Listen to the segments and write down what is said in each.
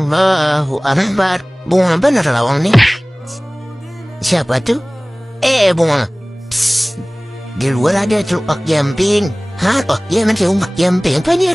Allahu Akbar. Bunga bener lawang nih. Siapa tuh? Eh, bunga. Psst. Di luar ada truk camping. Hah? Oh, iya nanti umak camping. Apa ini?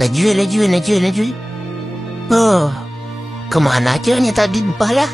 Laju, laju, laju, laju. Oh, ke mana acaranya tadi lupa lah.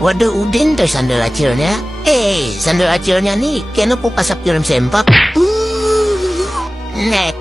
Waduh, Udin tuh sandal acaranya. Eh, sandal acaranya nih, kenapa pas film sempak? Nek,